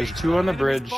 There's two on the bridge,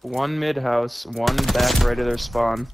one mid house, one back right of their spawn.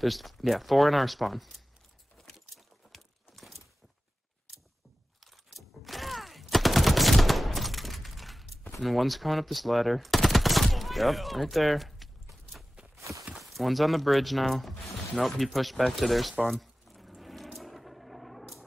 There's yeah, four in our spawn. And one's coming up this ladder. Yep, right there. One's on the bridge now. Nope, he pushed back to their spawn.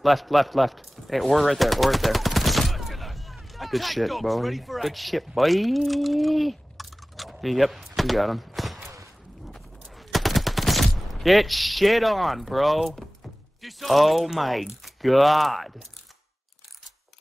Left, left, left. Hey, or right there, or right there. Good shit, boy. Good shit, boy. Yep, we got him. Get shit on, bro. Oh my god.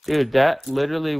Dude, that literally